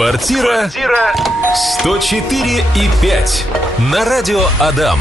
Квартира 104 и 5 на радио Адам.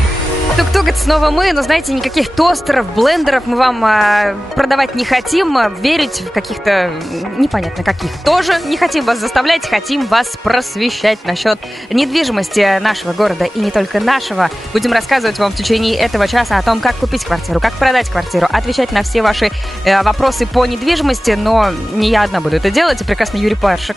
Тук-тук, это снова мы, но знаете, никаких тостеров, блендеров мы вам а, продавать не хотим, а, верить в каких-то непонятно каких тоже не хотим вас заставлять, хотим вас просвещать насчет недвижимости нашего города и не только нашего. Будем рассказывать вам в течение этого часа о том, как купить квартиру, как продать квартиру, отвечать на все ваши э, вопросы по недвижимости, но не я одна буду это делать, и прекрасный Юрий Паршик,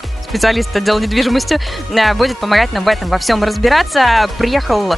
специалист отдела недвижимости, э, будет помогать нам в этом во всем разбираться. Приехал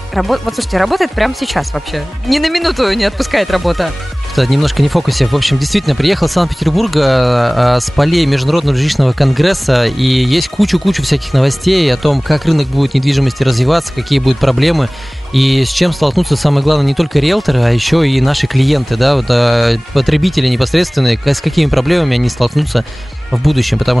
Рабо... Вот слушайте, работает прямо сейчас вообще. Ни на минуту не отпускает работа. Что, немножко не в фокусе. В общем, действительно, приехал из Санкт-Петербурга а, с полей Международного жилищного конгресса, и есть кучу-кучу всяких новостей о том, как рынок будет недвижимости развиваться, какие будут проблемы, и с чем столкнутся, самое главное, не только риэлторы, а еще и наши клиенты, да, вот, а, потребители непосредственные, с какими проблемами они столкнутся в будущем, потому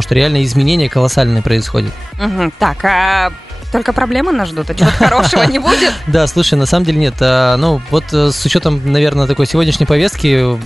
что реально изменения колоссальные происходят. Угу. Так, а только проблемы нас ждут, а чего-то хорошего не будет? Да, слушай, на самом деле нет. А, ну, вот э, с учетом, наверное, такой сегодняшней повестки,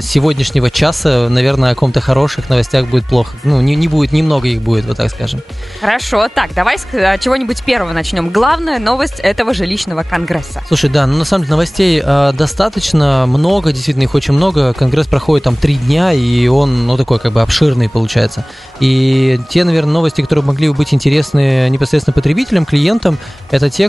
сегодняшнего часа, наверное, о каком-то хороших новостях будет плохо. Ну, не, не будет, немного их будет, вот так скажем. Хорошо, так, давай с а, чего-нибудь первого начнем. Главная новость этого жилищного конгресса. Слушай, да, ну на самом деле новостей э, достаточно много, действительно их очень много. Конгресс проходит там три дня, и он, ну, такой как бы обширный получается. И те, наверное, новости, которые могли бы быть интересны непосредственно потребителям, потребителям, клиентам, это те,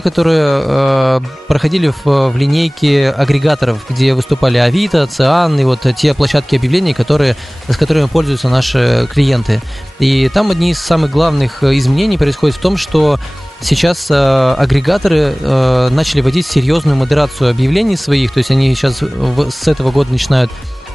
которые э, проходили в, в линейке агрегаторов, где выступали Авито, Циан и вот те площадки объявлений, которые, с которыми пользуются наши клиенты. И там одни из самых главных изменений происходит в том, что Сейчас э, агрегаторы э, начали вводить серьезную модерацию объявлений своих, то есть они сейчас в, с этого года начинают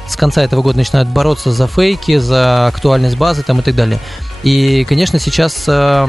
с конца этого года начинают бороться за фейки, за актуальность базы там и так далее. И, конечно, сейчас э,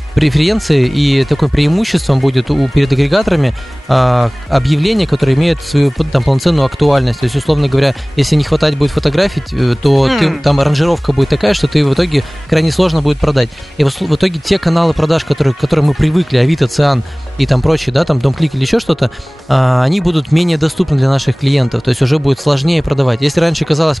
преференции и такое преимуществом будет у, перед агрегаторами э, объявления, которые имеют свою там, полноценную актуальность. То есть, условно говоря, если не хватать будет фотографий, э, то mm. ты, там аранжировка будет такая, что ты в итоге крайне сложно будет продать. И в, в итоге те каналы продаж, которые, к которым мы привыкли, Авито, Циан и там прочие, да, там Домклик или еще что-то, э, они будут менее доступны для наших клиентов. То есть уже будет сложнее продавать. Если раньше казалось,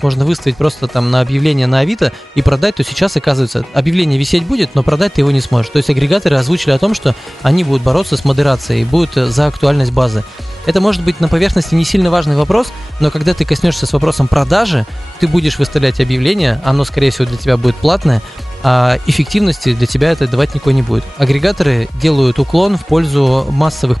можно выставить просто там на объявление на Авито и продать, то сейчас оказывается объявление висеть будет, но продать ты его не сможешь. То есть агрегаторы озвучили о том, что они будут бороться с модерацией, будут э, за актуальность базы. Это может быть на поверхности не сильно важный вопрос, но когда ты коснешься с вопросом продажи, ты будешь выставлять объявление, оно, скорее всего, для тебя будет платное, а эффективности для тебя это давать никакой не будет. Агрегаторы делают уклон в пользу массовых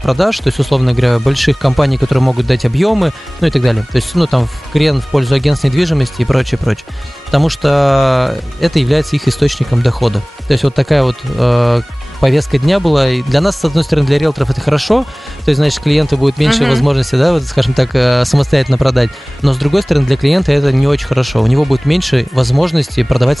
продаж, то есть, условно говоря, больших компаний, которые могут дать объемы, ну и так далее. То есть, ну, там, в крен в пользу агентств недвижимости и прочее, прочее. Потому что это является их источником дохода. То есть, вот такая вот э, повестка дня была. И для нас, с одной стороны, для риэлторов это хорошо, то есть, значит, клиенту будет меньше uh-huh. возможности, да, вот, скажем так, э, самостоятельно продать. Но, с другой стороны, для клиента это не очень хорошо. У него будет меньше возможности продавать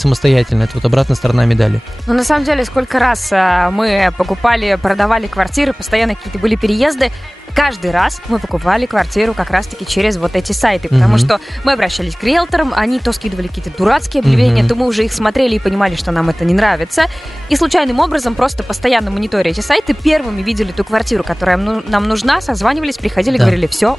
самостоятельно. Это вот обратная сторона медали. Ну, на самом деле, сколько раз э, мы покупали, продавали квартиры, постоянно какие-то были переезды, каждый раз мы покупали квартиру как раз-таки через вот эти сайты, потому uh-huh. что мы обращались к риэлторам, они то скидывали какие-то дурацкие объявления, uh-huh. то мы уже их смотрели и понимали, что нам это не нравится, и случайным образом просто постоянно мониторя эти сайты, первыми видели ту квартиру, которая нам нужна, созванивались, приходили, да. говорили, все,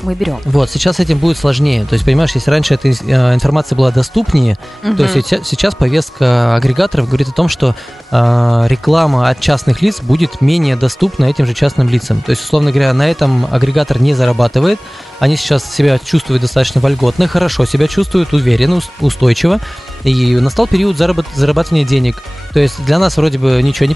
мы берем. Вот, сейчас этим будет сложнее. То есть, понимаешь, если раньше эта э, информация была доступнее, угу. то есть сейчас повестка агрегаторов говорит о том, что э, реклама от частных лиц будет менее доступна этим же частным лицам. То есть, условно говоря, на этом агрегатор не зарабатывает. Они сейчас себя чувствуют достаточно вольготно, хорошо себя чувствуют, уверенно, устойчиво. И настал период заработ- зарабатывания денег. То есть для нас вроде бы ничего не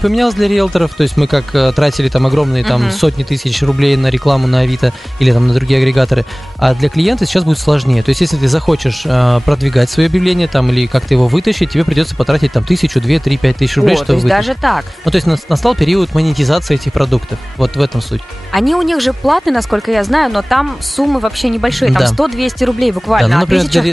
поменялось для риэлторов. То есть мы как э, тратили там огромные там uh-huh. сотни тысяч рублей на рекламу на Авито или там на другие агрегаторы. А для клиента сейчас будет сложнее. То есть если ты захочешь э, продвигать свое объявление там или как-то его вытащить, тебе придется потратить там тысячу, две, три, пять тысяч рублей, О, чтобы то есть вытащить. даже так. Ну то есть настал период монетизации этих продуктов. Вот в этом суть. Они у них же платные, насколько я знаю, но там суммы вообще небольшие. Там да. 100-200 рублей буквально. Да, ну, например, о тысячах для...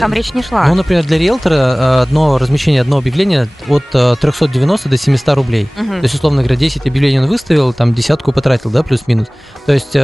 там речь не шла. Ну, например, для риэлтора э, одно размещение одно объявление от 390 э, до 700 рублей. Угу. То есть, условно говоря, 10 объявлений он выставил, там десятку потратил, да, плюс-минус. То есть э,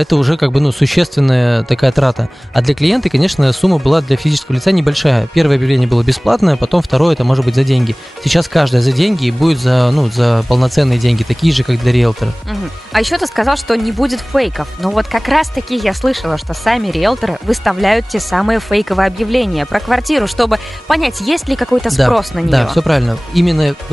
это уже как бы, ну, существенная такая трата. А для клиента, конечно, сумма была для физического лица небольшая. Первое объявление было бесплатное, потом второе это может быть за деньги. Сейчас каждое за деньги и будет за, ну, за полноценные деньги, такие же, как для риэлтора. Мгм. А еще ты сказал, что не будет фейков. Но вот как раз таки я слышала, что сами риэлторы выставляют те самые фейковые объявления про квартиру, чтобы понять, есть ли какой-то Да, спрос на нее. Да, все правильно. Именно в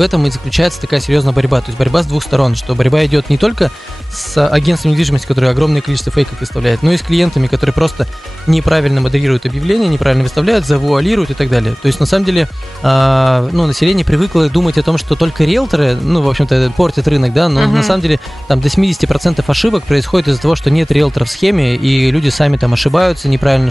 этом и заключается такая серьезная борьба. То есть борьба с двух сторон, что борьба идет не только с агентством недвижимости, которые огромное количество фейков выставляет, но и с клиентами, которые просто неправильно модерируют объявления, неправильно выставляют, завуалируют и так далее. То есть на самом деле а, ну, население привыкло думать о том, что только риэлторы, ну, в общем-то, портят рынок, да, но Мгм. на самом деле там до 70% ошибок происходит из-за того, что нет риэлторов в схеме, и люди сами там ошибаются, неправильно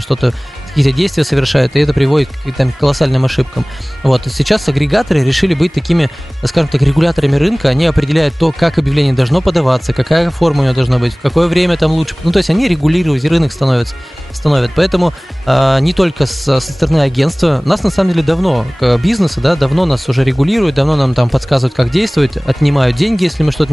что-то какие-то действия совершают, и это приводит к каким-то колоссальным ошибкам. Вот, сейчас агрегаторы решили быть такими, скажем так, регуляторами рынка, они определяют то, как объявление должно подаваться, какая форма у него должна быть, в какое время там лучше. Ну, то есть они регулируют, рынок становится, становят. Поэтому а, не только с- со стороны агентства, нас на самом деле давно, бизнеса, да, давно нас уже регулируют, давно нам там подсказывают, как действовать, отнимают деньги, если мы что-то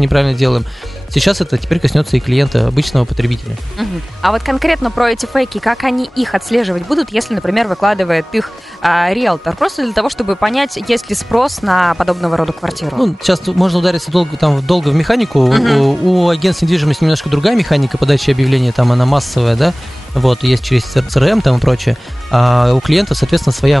неправильно делаем. Сейчас это теперь коснется и клиента, обычного потребителя. Мгм. А вот конкретно про эти фейки, как они их отслеживать будут, если, например, выкладывает их а, риэлтор? Просто для того, чтобы понять, есть ли спрос на подобного рода квартиру. Ну, сейчас можно удариться долго, там, долго в механику. Мгм. У, у агентств недвижимости немножко другая механика подачи объявления, там она массовая, да, вот, есть через CRM там и прочее. А у клиента, соответственно, своя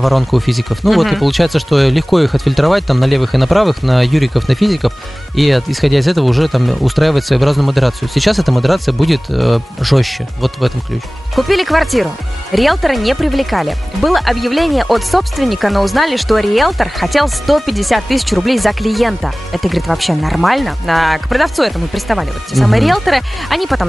воронка у физиков. Ну вот и получается, что легко их отфильтровать там на левых и на правых, на юриков, на физиков, и исходя из этого уже там устраивать своеобразную модерацию. Сейчас эта модерация будет э, жестче, вот в этом ключ. Купили квартиру. Риэлтора не привлекали. Было объявление от собственника, но узнали, что риэлтор хотел 150 тысяч рублей за клиента. Это, говорит, вообще нормально. А к продавцу этому приставали вот те самые Мгм. риэлторы. Они потом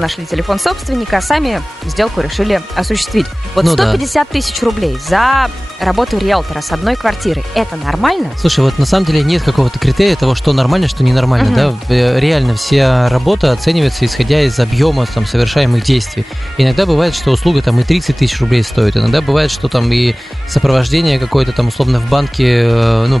нашли телефон собственника, сами сделку решили осуществить. Вот Ну да. 150 тысяч рублей за работу риэлтора с одной квартиры. Это нормально? Слушай, вот на самом деле нет какого-то критерия того, что нормально, что ненормально, Мгм. да. Э, Реально вся работа оценивается исходя из объема там совершаемых действий. Иногда бывает, что услуга там и 30 тысяч рублей стоит, иногда бывает, что там и сопровождение какое-то там условно в банке, э, ну,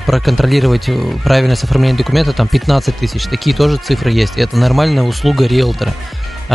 проконтролировать э, правильность оформления документа там 15 тысяч. Такие тоже цифры есть. И это нормальная услуга риэлтора.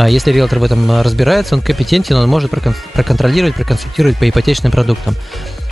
А Если риэлтор в этом э, разбирается, он компетентен, он может прокон- проконтролировать, проконсультировать по ипотечным продуктам.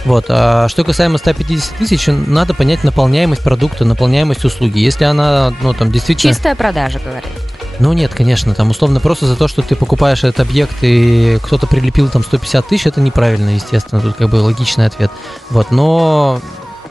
Вот. А что касаемо 150 тысяч, надо понять наполняемость продукта, наполняемость услуги. Если она, ну, там, действительно... Чистая продажа, говорит. Ну, нет, конечно, там, условно, просто за то, что ты покупаешь этот объект, и кто-то прилепил там 150 тысяч, это неправильно, естественно, тут как бы логичный ответ. Вот, но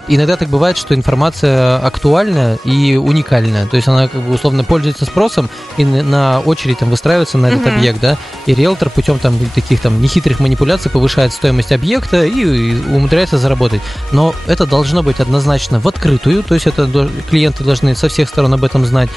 иногда так бывает, что информация актуальная и уникальная. То есть она как бы условно пользуется спросом и на- очередь там выстраивается на этот Мгм. объект, да, и риэлтор путем там таких там нехитрых манипуляций повышает стоимость объекта и, и умудряется заработать. Но это должно быть однозначно в открытую, то есть это клиенты должны со всех сторон об этом знать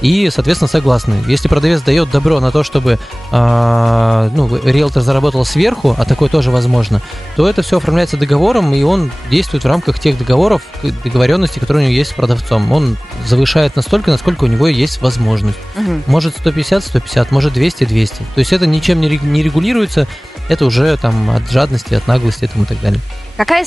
и, соответственно, согласны. Если продавец дает добро на то, чтобы а, ну, риэлтор заработал сверху, а такое тоже возможно, то это все оформляется договором, и он действует в рамках тех договоров, договоренностей, которые у него есть с продавцом. Он завышает настолько, насколько у него есть возможность. Мгм. Может 150, 150, может 200, 200. То есть это ничем не ре- не регулируется, это уже там от жадности, от наглости и так далее. Какая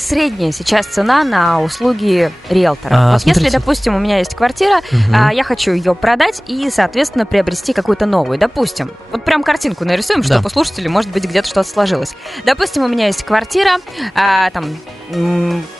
средняя сейчас цена на услуги риэлтора? А, вот если, смотрите. допустим, у меня есть квартира, Мгм. а, я хочу ее продать и, соответственно, приобрести какую-то новую. Допустим, вот прям картинку нарисуем, Да. чтобы у слушателей, может быть, где-то что-то сложилось. Допустим, у меня есть квартира, а, там,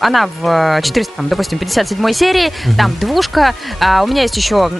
она в 400, там, допустим, 57 серии, Мгм. там двушка, а, у меня есть еще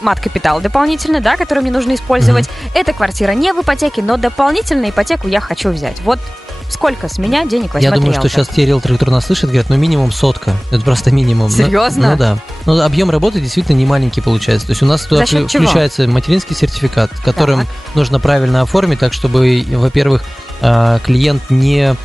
мат-капитал дополнительный, да, который мне нужно использовать. Эта квартира не в ипотеке, но дополнительную ипотеку я хочу взять. Вот сколько с меня денег возьмет Я думаю, что риэлтор? сейчас те риэлторы, которые нас слышат, говорят, ну минимум сотка. Это просто минимум. Ну, Серьезно? Ну, да. Но объем работы действительно не маленький получается. То есть у нас туда чего? включается материнский сертификат, которым Так. нужно правильно оформить, так чтобы, во-первых, а, клиент не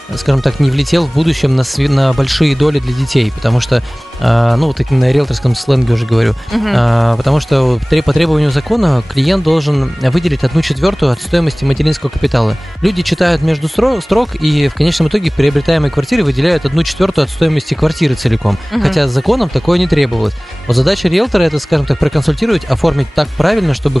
скажем так, не влетел в будущем на, сви- на большие доли для детей, потому что, ну, так на риэлторском сленге уже говорю, а, потому что по требованию закона клиент должен выделить одну четвертую от стоимости материнского капитала. Люди читают между стро- строк и в конечном итоге приобретаемые квартиры выделяют одну четвертую от стоимости квартиры целиком. Мгм. Хотя законом такое не требовалось. Вот задача риэлтора это, скажем так, проконсультировать, оформить так правильно, чтобы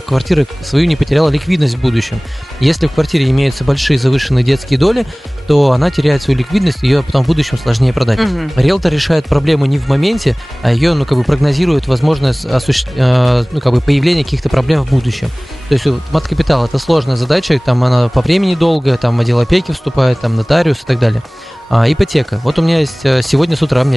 квартира свою не потеряла ликвидность в будущем. Если в квартире имеются большие завышенные детские доли, то она теряет свою ликвидность, ее потом в будущем сложнее продать. Мгм. Риэлтор решает проблему не в моменте, клиенте, а ее, ну, как бы прогнозирует возможное осуществ... э, ну, как бы появление каких-то проблем в будущем. То есть мат-капитал это сложная задача, там она по времени долгая, там отдел опеки вступает, там нотариус и так далее. А, ипотека. Вот у меня есть э, сегодня с утра мне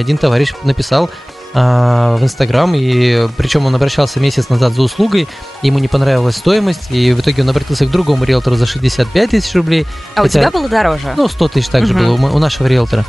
один товарищ написал, а, в Инстаграм, и причем он обращался месяц назад за услугой, ему не понравилась стоимость, и в итоге он обратился к другому риэлтору за 65 тысяч рублей. А хотя, у тебя было дороже? Ну, 100 тысяч также угу. было у, у нашего риэлтора.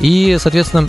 И, соответственно,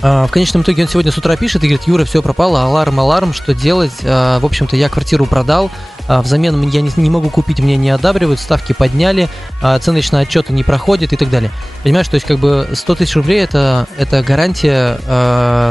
в конечном итоге он сегодня с утра пишет и говорит, Юра, все пропало, аларм, аларм, что делать? А, в общем-то, я квартиру продал, а, взамен я не, не могу купить, мне не одабривают, ставки подняли, оценочные отчеты не проходят и так далее. Понимаешь, то есть как бы 100 тысяч рублей это, это гарантия,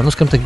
ну скажем так,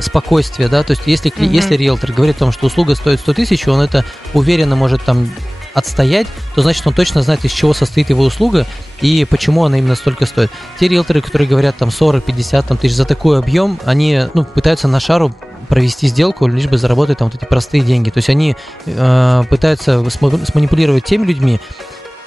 спокойствия, да, то есть если, mm-hmm. если риэлтор говорит о том, что услуга стоит 100 тысяч, он это уверенно может там отстоять, то значит он точно знает, из чего состоит его услуга и почему она именно столько стоит. Те риэлторы, которые говорят там 40-50 там, тысяч за такой объем, они ну, пытаются на шару провести сделку, лишь бы заработать там вот эти простые деньги. То есть они э, пытаются сманипулировать теми людьми,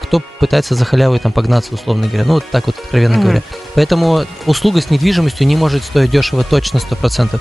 кто пытается за халявой там погнаться, условно говоря. Ну, вот так вот, откровенно mm-hmm. говоря. Поэтому услуга с недвижимостью не может стоить дешево точно 100%.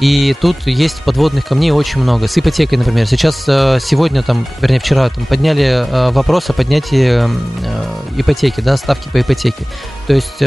И тут есть подводных камней очень много. С ипотекой, например. Сейчас, э, сегодня, там, вернее, вчера там, подняли э, вопрос о поднятии э, ипотеки, да, ставки по ипотеке. То есть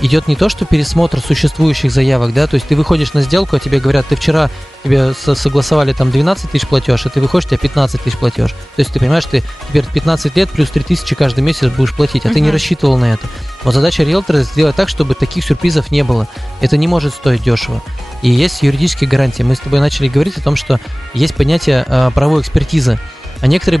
идет не то, что пересмотр существующих заявок, да, то есть ты выходишь на сделку, а тебе говорят, ты вчера тебе согласовали там 12 тысяч платеж, а ты выходишь, у тебя 15 тысяч платеж. То есть ты понимаешь, ты теперь 15 лет плюс 3 тысячи каждый месяц будешь платить, а uh-huh. ты не рассчитывал на это. Вот задача риэлтора сделать так, чтобы таких сюрпризов не было. Это не может стоить дешево. И есть юридические гарантии. Мы с тобой начали говорить о том, что есть понятие э, правовой экспертизы. А некоторые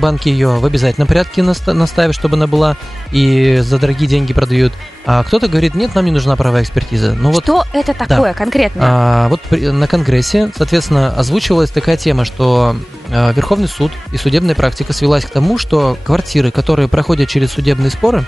банки ее в обязательном порядке наставят, чтобы она была, и за дорогие деньги продают. А кто-то говорит, нет, нам не нужна правовая экспертиза. Ну, вот, что это такое да. конкретно? А, вот при, на Конгрессе, соответственно, озвучивалась такая тема, что а, Верховный суд и судебная практика свелась к тому, что квартиры, которые проходят через судебные споры,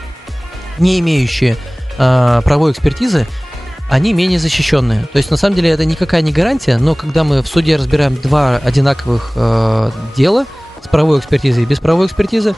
не имеющие а, правовой экспертизы, они менее защищенные. То есть, на самом деле, это никакая не гарантия, но когда мы в суде разбираем два одинаковых э, дела, с правовой экспертизой и без правовой экспертизы.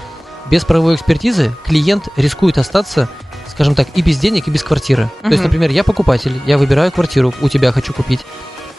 Без правовой экспертизы клиент рискует остаться, скажем так, и без денег, и без квартиры. Uh-huh. То есть, например, я покупатель, я выбираю квартиру, у тебя хочу купить.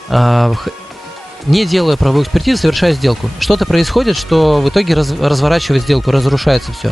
А, не делая правовую экспертизу, совершаю сделку. Что-то происходит, что в итоге раз, разворачивает сделку, разрушается все.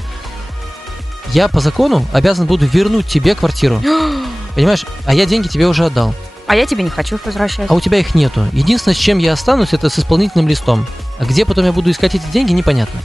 Я по закону обязан буду вернуть тебе квартиру. Понимаешь? А я деньги тебе уже отдал. А я тебе не хочу их возвращать. А у тебя их нету. Единственное, с чем я останусь, это с исполнительным листом. А где потом я буду искать эти деньги, непонятно.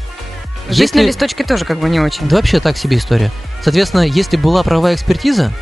Если... на листочке тоже как бы не очень. Да вообще так себе история. Соответственно, если была правовая экспертиза,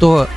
то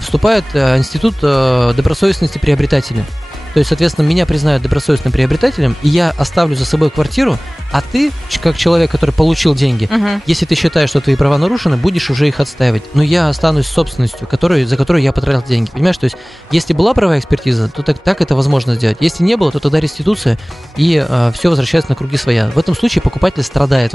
вступает э, институт э, добросовестности приобретателя. То есть, соответственно, меня признают добросовестным приобретателем, и я оставлю за собой квартиру, а ты, как человек, который получил деньги, угу. если ты считаешь, что твои права нарушены, будешь уже их отстаивать. Но я останусь собственностью, которую, за которую я потратил деньги. Понимаешь, то есть, если была правая экспертиза, то так, так это возможно сделать. Если не было, то тогда реституция, и э, все возвращается на круги своя. В этом случае покупатель страдает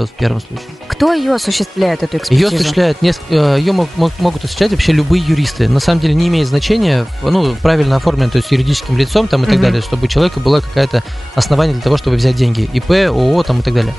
вот в первом случае. Кто ее осуществляет, эту экспертизу? Ее осуществляют, э, ее мог, могут осуществлять вообще любые юристы. На самом деле не имеет значения, ну, правильно оформлен, то есть юридическим лицом там так угу. далее, чтобы у человека было какое-то основание для того, чтобы взять деньги. ИП, ООО там и так далее.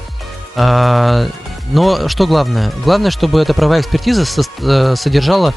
А, но что главное? Главное, чтобы эта правовая экспертиза со, э, содержала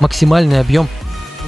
максимальный объем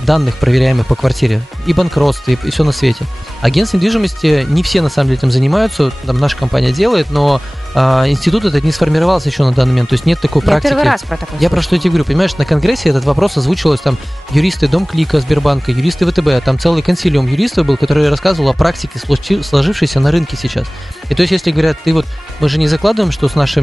данных, проверяемых по квартире. И банкротство, и, и все на свете. Агентство недвижимости не все на самом деле этим занимаются, там наша компания делает, но а, институт этот не сформировался еще на данный момент, то есть нет такой Я практики. первый раз про такое Я про что тебе говорю, понимаешь, на конгрессе этот вопрос озвучивалось там юристы Дом Клика, Сбербанка, юристы ВТБ, там целый консилиум юристов был, который рассказывал о практике, сложившейся на рынке сейчас. И то есть, если говорят, ты вот, мы же не закладываем, что с нашей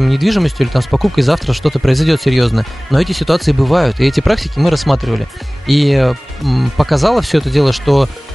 недвижимостью или там с покупкой завтра что-то произойдет серьезно, но эти ситуации бывают, и эти практики мы рассматривали. И м, показало все это дело, что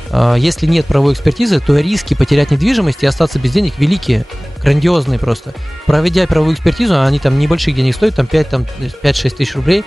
а, если нет правовой экспертизы, то риски потерять недвижимость и остаться без денег великие, грандиозные просто. Проведя правовую экспертизу, а они там небольших денег стоят, там 5-6 там, тысяч рублей,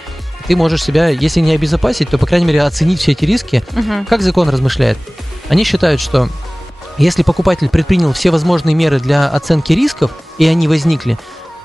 ты можешь себя, если не обезопасить, то, по крайней мере, оценить все эти риски. Угу. Как закон размышляет? Они считают, что если покупатель предпринял все возможные меры для оценки рисков, и они возникли,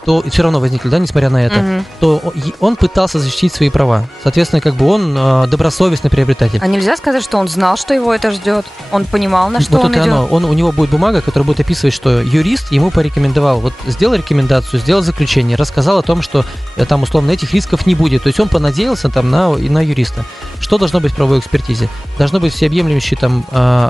то все равно возникли, да, несмотря на это, Мгм. то он пытался защитить свои права. Соответственно, как бы он э, добросовестный приобретатель. А нельзя сказать, что он знал, что его это ждет? Он понимал, на что вот он это идет? оно. Он, у него будет бумага, которая будет описывать, что юрист ему порекомендовал. Вот сделал рекомендацию, сделал заключение, рассказал о том, что э, там условно этих рисков не будет. То есть он понадеялся там на, на юриста. Что должно быть в правовой экспертизе? Должно быть всеобъемлющие там э,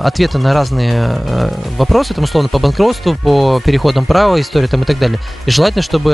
ответы на разные э, вопросы, там условно по банкротству, по переходам права, истории там и так далее. И желательно, чтобы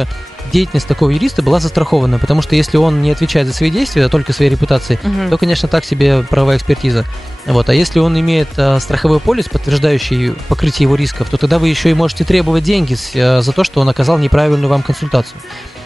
деятельность такого юриста была застрахована, потому что если он не отвечает за свои действия, а только своей репутацией, Мгм. то, конечно, так себе правовая экспертиза. Вот. А если он имеет э, страховой полис, подтверждающий покрытие его рисков, то тогда вы еще и можете требовать деньги с- э, за то, что он оказал неправильную вам консультацию.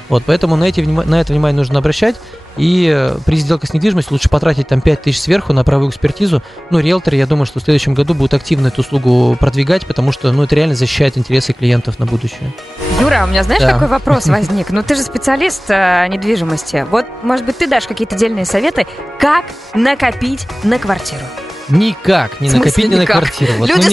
Вот, поэтому на, эти, на это внимание нужно обращать. И э, при сделках с недвижимостью лучше потратить там 5 тысяч сверху на правовую экспертизу. Ну, риэлторы, я думаю, что в следующем году будут активно эту услугу продвигать, потому что ну, это реально защищает интересы клиентов на будущее. Юра, у меня знаешь, Да. какой вопрос возник? Ну, ты же специалист э, недвижимости. Вот, может быть, ты дашь какие-то дельные советы, как накопить на квартиру? Никак не накопить ни на квартиру. Вот, ну, Люди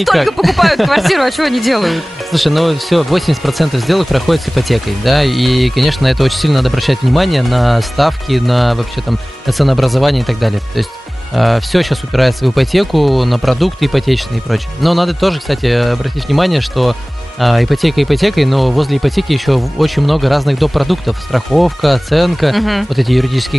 никак. столько покупают квартиру, а чего они делают? Слушай, ну все, 80% сделок проходит с ипотекой, да, и, конечно, это очень сильно надо обращать внимание на ставки, на вообще там на ценообразование и так далее. То есть все сейчас упирается в ипотеку, на продукты ипотечные и прочее. Но надо тоже, кстати, обратить внимание, что а, ипотека ипотекой, но возле ипотеки еще очень много разных доп. продуктов. Страховка, оценка, Мгм. вот эти юридические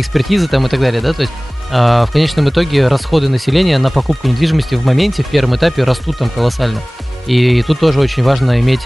экспертизы там и так далее, да, то есть а, в конечном итоге расходы населения на покупку недвижимости в моменте, в первом этапе растут там колоссально. И тут тоже очень важно иметь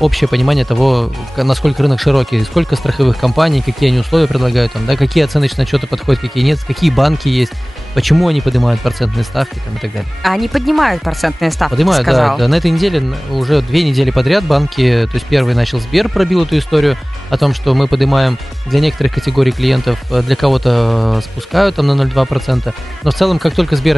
общее понимание того, насколько рынок широкий, сколько страховых компаний, какие они условия предлагают, там, да, какие оценочные отчеты подходят, какие нет, какие банки есть, почему они поднимают процентные ставки там, и так далее. А Они поднимают процентные ставки, Поднимают, да, да. На этой неделе уже две недели подряд банки, то есть первый начал Сбер, пробил эту историю о том, что мы поднимаем для некоторых категорий клиентов, э, для кого-то э, спускают там на 0,2%. Но в целом, как только Сбер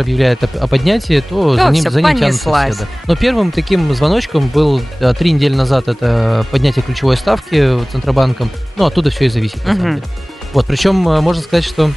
объявляет о, о поднятии, то То за ним, всё, за ним тянутся понеслась. все. да. Но первым таким звоночком был э, три недели назад это поднятие ключевой ставки Центробанком. Ну, оттуда все и зависит, на самом Мгм. деле. Вот, причем можно сказать, что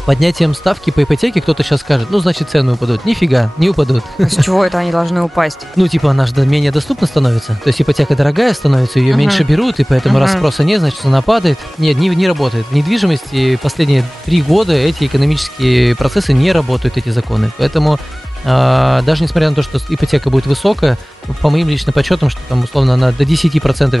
поднятием ставки по ипотеке кто-то сейчас скажет, ну, значит, цены упадут. Нифига, не упадут. А С чего это они должны упасть? Ну, типа, она же менее доступна становится. То есть ипотека дорогая становится, ее меньше берут, и поэтому раз спроса нет, значит, цена падает. Нет, не, не работает. В недвижимости последние три года эти экономические процессы не работают, эти законы. Поэтому а, даже несмотря на то, что ипотека будет высокая, по моим личным подсчетам, что там условно она до 10%,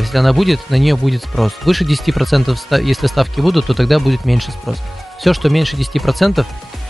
если она будет, на нее будет спрос. Выше 10%, ста- если ставки будут, то тогда будет меньше спрос. Все, что меньше 10%,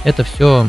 это все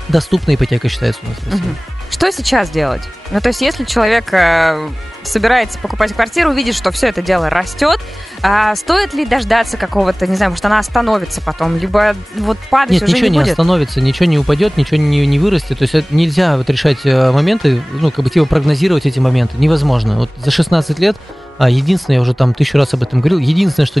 доступная ипотека считается у нас в России. Мгм. Что сейчас делать? Ну, то есть, если человек э, собирается покупать квартиру, видит, что все это дело растет, а стоит ли дождаться какого-то, не знаю, может, она остановится потом, либо вот падать Нет, уже ничего не, не, будет? остановится, ничего не упадет, ничего не, не вырастет. То есть нельзя вот решать э, моменты, ну, как бы типа прогнозировать эти моменты. Невозможно. Вот за 16 лет, а, единственное, я уже там тысячу раз об этом говорил, единственное, что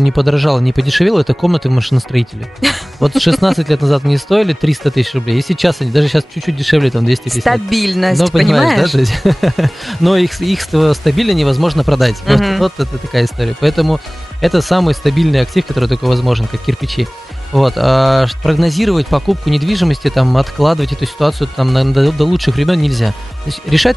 не подорожало, не подешевело, это комнаты в машиностроителе. Вот 16 лет назад они стоили 300 тысяч рублей, и сейчас они, даже сейчас чуть-чуть дешевле, там 250. Стабильность, Ну, понимаешь? да, то есть, но их, их стабильно невозможно продать. Вот, вот это такая история. Поэтому это самый стабильный актив, который только возможен, как кирпичи. Вот, а прогнозировать покупку недвижимости, там, откладывать эту ситуацию там, на- до, до лучших времен нельзя. То есть решать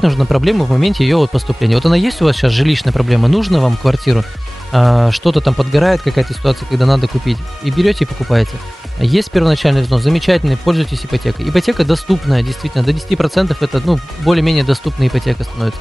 нужно проблему в моменте ее поступления. Вот она есть у вас сейчас жилищная проблема, нужно вам квартиру, а, что-то там подгорает, какая-то ситуация, когда надо купить, и берете и покупаете. Есть первоначальный взнос, замечательный, пользуйтесь ипотекой. Ипотека доступная, действительно, до 10% это ну, более-менее доступная ипотека становится.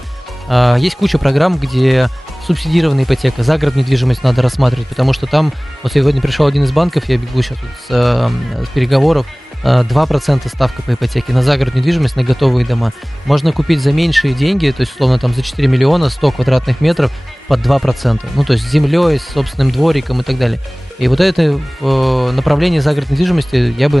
А, Есть куча программ, где субсидированная ипотека, загородную недвижимость надо рассматривать, потому что там, вот сегодня пришел один из банков, я бегу сейчас с, э, с переговоров, э, 2% ставка по ипотеке на загородную недвижимость, на готовые дома. Можно купить за меньшие деньги, то есть, условно, там за 4 миллиона 100 квадратных метров под 2%. Ну, то есть с землей, с собственным двориком и так далее. И вот это э, направление загородной недвижимости я бы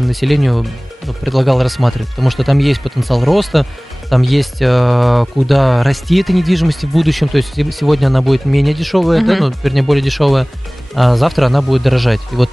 населению ну, предлагал рассматривать, потому что там есть потенциал роста, там есть э, куда расти этой недвижимости в будущем, то есть се- сегодня она будет менее дешевая, да, Мгм. ну, вернее, более дешевая, а завтра она будет дорожать. И вот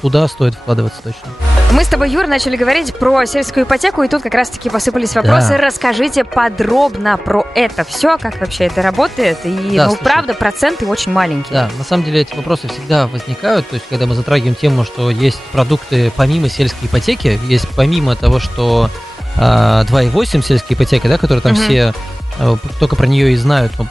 туда стоит вкладываться точно. Мы с тобой, Юр, начали говорить про сельскую ипотеку, и тут как раз-таки посыпались вопросы. Да. Расскажите подробно про это все, как вообще это работает. И, Да, ну, слушай. правда, проценты очень маленькие. Да, на самом деле эти вопросы всегда возникают, то есть когда мы затрагиваем тему, что есть продукты помимо сельской ипотеки, есть помимо того, что 2,8 сельская ипотека, да, которая там все а, только про нее и знают, ну,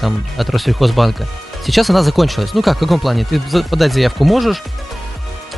там, от Россельхозбанка. Сейчас она закончилась. Ну как, в каком плане? Ты подать заявку можешь,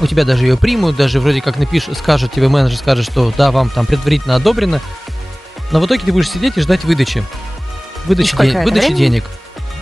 у тебя даже ее примут, даже вроде как напишут, скажет тебе менеджер, скажет, что да, вам там предварительно одобрено, но в итоге ты будешь сидеть и ждать выдачи. Выдачи, де- выдачи денег.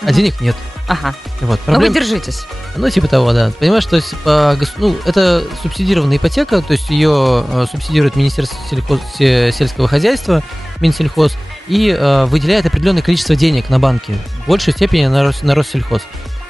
А денег нет. Ага. Вот, проблем... Но вы держитесь. Ну, типа того, да. Понимаешь, то есть, по, ну, это субсидированная ипотека, то есть ее э, субсидирует Министерство сельхоз, сельского хозяйства, Минсельхоз, и э, выделяет определенное количество денег на банки, в большей степени на, Рос, на Россельхоз,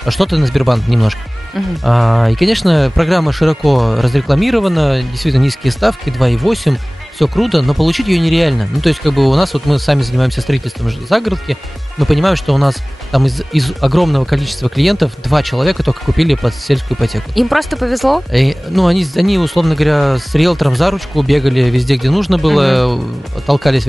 а что-то на Сбербанк немножко. Угу. А, и, конечно, программа широко разрекламирована, действительно низкие ставки, 2,8, все круто, но получить ее нереально. Ну, то есть, как бы у нас, вот мы сами занимаемся строительством загородки, мы понимаем, что у нас там из, из огромного количества клиентов два человека только купили под сельскую ипотеку. Им просто повезло? И, ну, они, они, условно говоря, с риэлтором за ручку бегали везде, где нужно было, угу. толкались в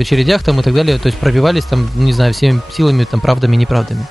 очередях там и так далее, то есть пробивались там, не знаю, всеми силами, там, правдами, неправдами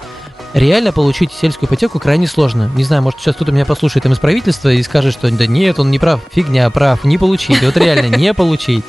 реально получить сельскую ипотеку крайне сложно. Не знаю, может сейчас кто-то меня послушает там из правительства и скажет, что да нет, он не прав, фигня, прав, не получить. Вот реально не получить.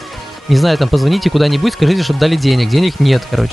Не знаю, там позвоните куда-нибудь, скажите, чтобы дали денег. Денег нет, короче.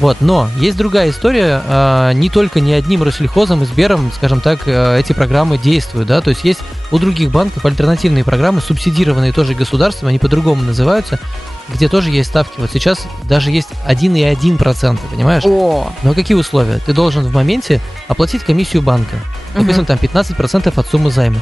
Вот, но есть другая история, а, не только не одним Россельхозом и Сбером, скажем так, а, эти программы действуют, да, то есть есть у других банков альтернативные программы, субсидированные тоже государством, они по-другому называются, где тоже есть ставки. Вот сейчас даже есть 1,1%, понимаешь? О. Но какие условия? Ты должен в моменте оплатить комиссию банка. Допустим, угу. там 15% от суммы займа.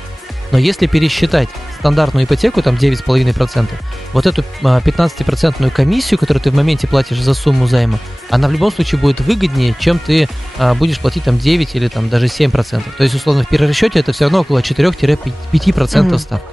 Но если пересчитать стандартную ипотеку, там 9,5%, вот эту 15% а, комиссию, которую ты в моменте платишь за сумму займа, она в любом случае будет выгоднее, чем ты а, будешь платить там 9 или там даже 7%. То есть, условно, в перерасчете это все равно около 4-5% угу. ставка.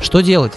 Что делать?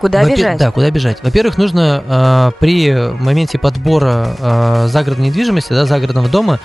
Куда Во бежать? Да, куда бежать. Во-первых, нужно э, при моменте подбора э, загородной недвижимости, да, загородного дома,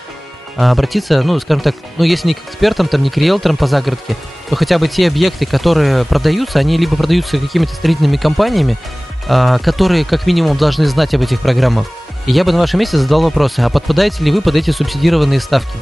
обратиться, ну, скажем так, ну, если не к экспертам, там, не к риэлторам по загородке, то хотя бы те объекты, которые продаются, они либо продаются какими-то строительными компаниями, э, которые как минимум должны знать об этих программах. И я бы на вашем месте задал вопросы, а подпадаете ли вы под эти субсидированные ставки?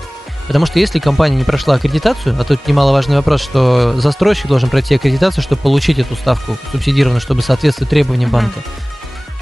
Потому что если компания не прошла аккредитацию, а тут немаловажный вопрос, что застройщик должен пройти аккредитацию, чтобы получить эту ставку субсидированную, чтобы соответствовать требованиям банка,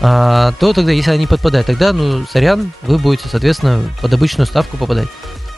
а, то тогда, если они подпадают, тогда, ну, сорян, вы будете, соответственно, под обычную ставку попадать.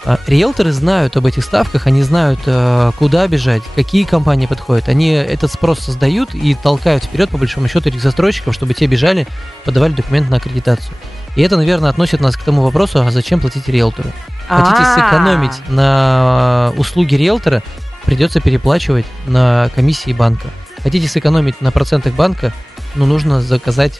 А, риэлторы знают об этих ставках, они знают, а, куда бежать, какие компании подходят. Они этот спрос создают и толкают вперед, по большому счету, этих застройщиков, чтобы те бежали, подавали документы на аккредитацию. И это, наверное, относит нас к тому вопросу, а зачем платить риэлтору? Хотите а. сэкономить на услуги риэлтора, придется переплачивать на комиссии банка. Хотите сэкономить на процентах банка, ну, нужно заказать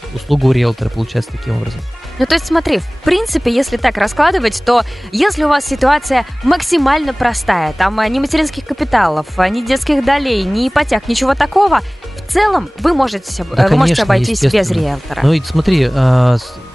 услугу у риэлтора, получается, таким образом. Ну, то есть смотри, в принципе, если так раскладывать, то если у вас ситуация максимально простая, там а, ни материнских капиталов, а, ни детских долей, ни ипотек, ничего такого, в целом вы можете, да, вы конечно, можете обойтись без риэлтора. Ну и смотри,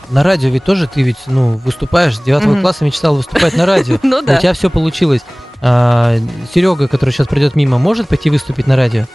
на радио ведь тоже ты ведь, ну, выступаешь, с 9 mm-hmm. класса мечтал выступать на радио. Ну да. У тебя все получилось. А, Серега, который сейчас придет мимо, может пойти выступить на радио?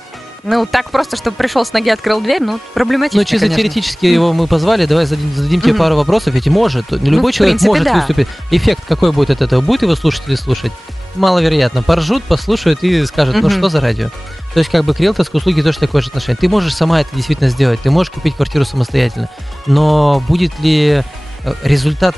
Ну, так просто, чтобы пришел с ноги, открыл дверь, ну, проблематично, Ну, чисто конечно. теоретически его мы позвали, давай зададим, зададим тебе пару вопросов, ведь может. Ну, любой человек принципе, может да. выступить. Эффект какой будет от этого? Будет его слушатели слушать? Маловероятно. Поржут, послушают и скажут, ну, что за радио? То есть, как бы к риэлторской услуге тоже такое же отношение. Ты можешь сама это действительно сделать, ты можешь купить квартиру самостоятельно, но будет ли э, результат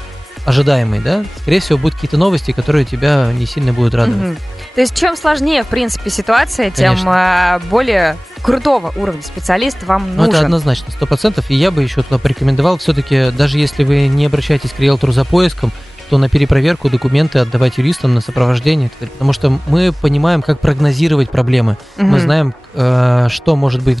ожидаемый, да? Скорее всего, будут какие-то новости, которые тебя не сильно будут радовать. Угу. То есть, чем сложнее, в принципе, ситуация, тем Конечно. более крутого уровня специалист вам нужен. Ну, это однозначно, сто процентов. И я бы еще туда порекомендовал, все-таки, даже если вы не обращаетесь к риэлтору за поиском, то на перепроверку документы отдавать юристам на сопровождение, потому что мы понимаем, как прогнозировать проблемы. Угу. Мы знаем, э, что может быть в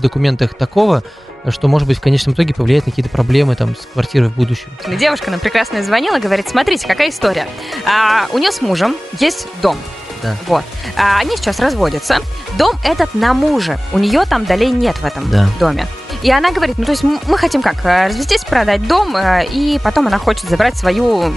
документах такого, что, может быть, в конечном итоге повлияет на какие-то проблемы там с квартирой в будущем. Девушка нам прекрасно звонила, говорит, смотрите, какая история. А, у нее с мужем есть дом. Да. Вот. А, они сейчас разводятся. Дом этот на муже. У нее там долей нет в этом да. доме. И она говорит, ну то есть мы хотим как, э, развестись, продать дом, э, и потом она хочет забрать свою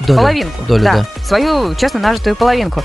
долю, половинку. Долю, да, да. Свою честно нажитую половинку.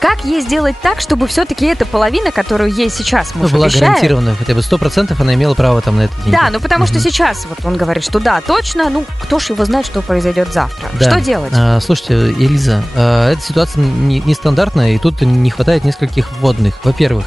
Как ей сделать так, чтобы все-таки эта половина, которую ей сейчас муж ну, была обещает, гарантирована хотя бы 100% она имела право там на это деньги. Да, ну потому угу. что сейчас вот он говорит, что да, точно, ну кто ж его знает, что произойдет завтра. Да. Что делать? А, слушайте, Элиза, а, эта ситуация нестандартная, не и тут не хватает нескольких вводных. Во-первых,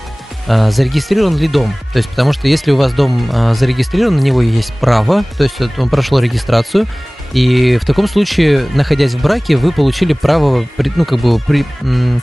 а, зарегистрирован ли дом. То есть, потому что если у вас дом а, зарегистрирован, на него есть право, то есть он прошел регистрацию, И в таком случае, находясь в браке, вы получили право, ну, как бы, при, м,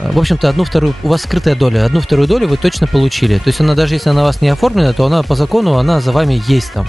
в общем-то, одну вторую, у вас скрытая доля, одну вторую долю вы точно получили. То есть она даже если она вас не оформлена, то она по закону, она за вами есть там.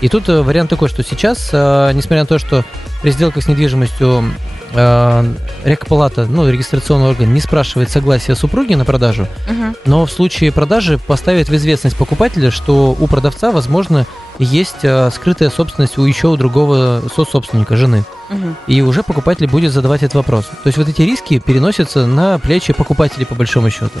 И тут э, вариант такой, что сейчас, э, несмотря на то, что при сделках с недвижимостью э, Рекпалата, ну, регистрационный орган, не спрашивает согласия супруги на продажу, Мгм. но в случае продажи поставит в известность покупателя, что у продавца, возможно, есть э, скрытая собственность у еще у другого сособственника, жены. Мгм. И уже покупатель будет задавать этот вопрос. То есть вот эти риски переносятся на плечи покупателей по большому счету.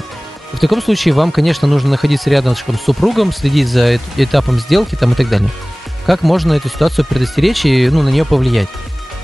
В таком случае вам, конечно, нужно находиться рядом с супругом, следить за эт- этапом сделки там, и так далее. Как можно эту ситуацию предостеречь и ну, на нее повлиять?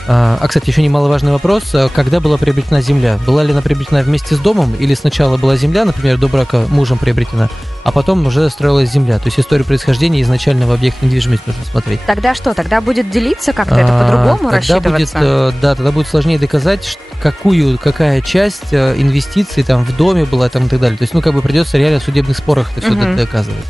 А, а, кстати, еще немаловажный вопрос. А Когда была приобретена земля? Была ли она приобретена вместе с домом? Или сначала была земля, например, до брака мужем приобретена, а потом уже строилась земля? То есть историю происхождения изначального объекта недвижимости нужно смотреть. Тогда что? Тогда будет делиться как-то это А, по-другому тогда будет, э, да, тогда будет сложнее доказать, какую, какая часть э, инвестиций там в доме была там и так далее. То есть, ну, как бы придется реально в судебных спорах это все Мгм. доказывать.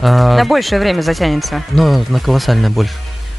А, На большее время затянется. но на колоссально больше.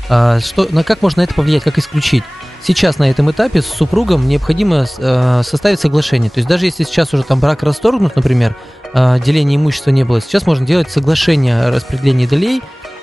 А, что, на как можно это повлиять, как исключить? Сейчас на этом этапе с супругом необходимо э, составить соглашение. То есть даже если сейчас уже там брак расторгнут, например, э, деления имущества не было, сейчас можно делать соглашение о распределении долей,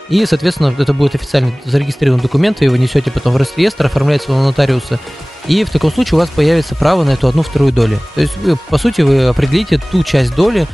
и, соответственно, это будет официально зарегистрирован документ, вы его несете потом в Росреестр, оформляется у нотариуса, и в таком случае у вас появится право на эту одну вторую долю. То есть, вы, по сути, вы определите ту часть доли,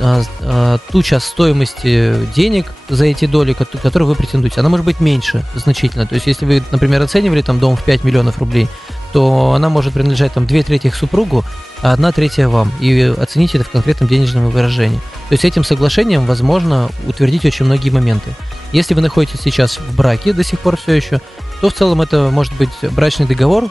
а, а, ту часть стоимости денег за эти доли, кото- которые вы претендуете. Она может быть меньше значительно. То есть, если вы, например, оценивали там дом в 5 миллионов рублей, то она может принадлежать там 2 трети супругу, а 1 третья вам. И оцените это в конкретном денежном выражении. То есть, этим соглашением возможно утвердить очень многие моменты. Если вы находитесь сейчас в браке до сих пор все еще, то в целом это может быть брачный договор,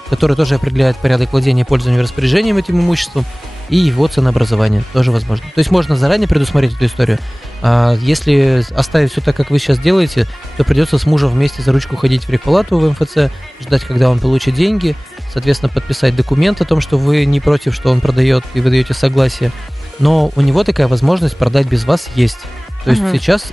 который тоже определяет порядок владения, пользования, распоряжением этим имуществом и его ценообразование тоже возможно. То есть можно заранее предусмотреть эту историю. А если оставить все так, как вы сейчас делаете, то придется с мужем вместе за ручку ходить в репалату в МФЦ, ждать, когда он получит деньги, соответственно, подписать документ о том, что вы не против, что он продает, и вы даете согласие. Но у него такая возможность продать без вас есть. То есть Мгм. сейчас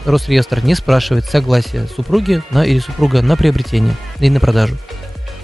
Росреестр не спрашивает согласия супруги на, или супруга на приобретение и на продажу.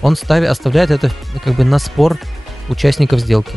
Он ставит, оставляет это как бы на спор участников сделки.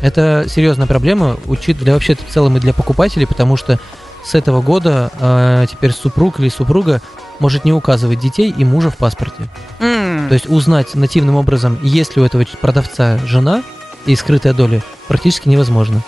Это серьезная проблема, учит для вообще в целом и для покупателей, потому что с этого года э, теперь супруг или супруга может не указывать детей и мужа в паспорте. М. То есть узнать нативным образом, есть ли у этого продавца жена и скрытая доля, практически невозможно.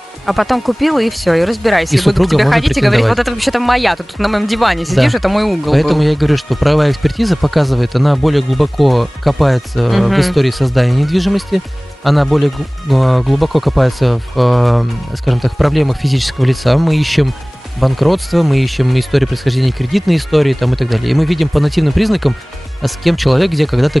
А потом купила и все, и разбирайся. И И, буду к супруга тебе ходить и говорить, вот это вообще-то моя, ты тут на моем диване сидишь, это мой угол Поэтому был. я говорю, что правовая экспертиза показывает, она более глубоко копается Мгм. в истории создания недвижимости, она более э, глубоко копается в, э, скажем так, проблемах физического лица. Мы ищем банкротство, мы ищем истории происхождения кредитной истории там, и так далее. И мы видим по нативным признакам, а с кем человек где когда-то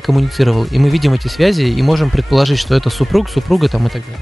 коммуницировал. И мы видим эти связи и можем предположить, что это супруг, супруга там и так далее.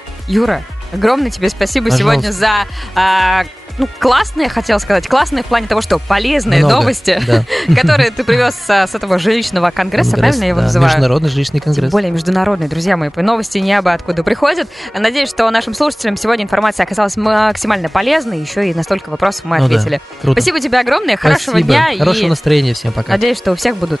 Юра, огромное тебе спасибо Пожалуйста. сегодня за а, ну, классные, хотела сказать, классные в плане того, что полезные Много, новости, Да. которые ты привез а, с этого жилищного конгресса, Конгресс, правильно я его да, называю? Международный жилищный Тем конгресс. более международные, друзья мои, новости не абы откуда приходят. Надеюсь, что нашим слушателям сегодня информация оказалась максимально полезной, еще и на столько вопросов мы Ну да, ответили. Круто. Спасибо тебе огромное, хорошего Спасибо. дня Хорошего и настроения всем пока. надеюсь, что у всех будут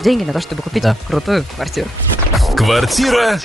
деньги на то, чтобы купить Да. крутую квартиру. Квартира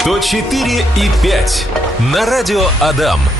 104 и 5 на радио Адам.